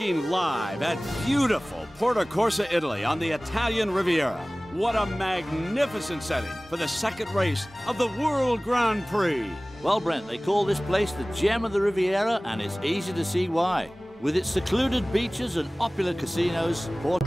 Live at beautiful Porto Corsa, Italy on the Italian Riviera. What a magnificent setting for the second race of the World Grand Prix. Well, Brent, they call this place the gem of the Riviera, and it's easy to see why. With its secluded beaches and opulent casinos, Port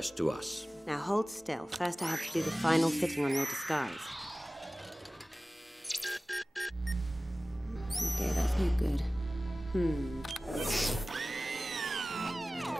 rest to us. Now hold still. First, I have to do the final fitting on your disguise. Okay, that's no good. Hmm.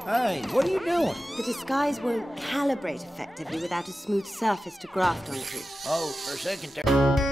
Hey, what are you doing? The disguise won't calibrate effectively without a smooth surface to graft onto. Oh, for a second there.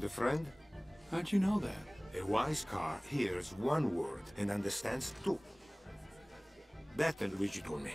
Between you and the friend? How'd you know that? A wise car hears one word and understands two. That and Luigi told me.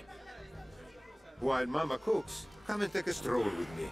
While Mama cooks, come and take a stroll with me.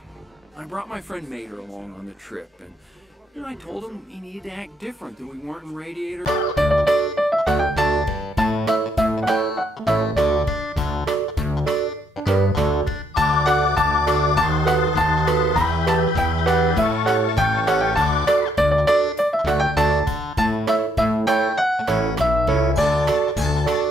I brought my friend Mater along on the trip, and you know, I told him he needed to act different, that we weren't in Radiator.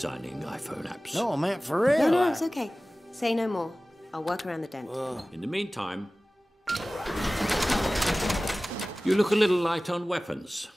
Designing iPhone apps. No, I meant for real. No, no, it's okay. Say no more. I'll work around the dent. In the meantime, you look a little light on weapons.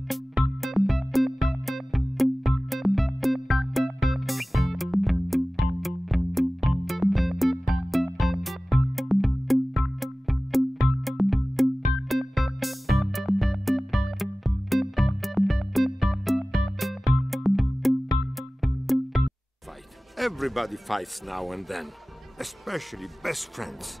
Everybody fights now and then, especially best friends.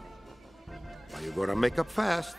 But you gotta make up fast.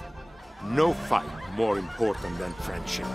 No fight more important than friendship.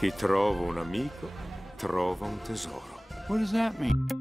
Chi trova un amico, trova un tesoro. What does that mean?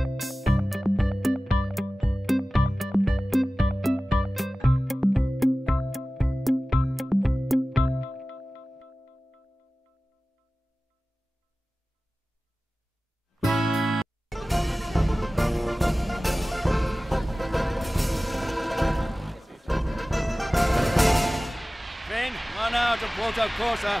To Porto Corsa.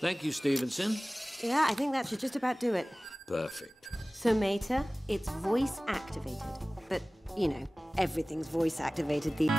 Thank you, Stevenson. Yeah, I think that should just about do it. Perfect. So, Mater, it's voice activated. But, you know, everything's voice activated these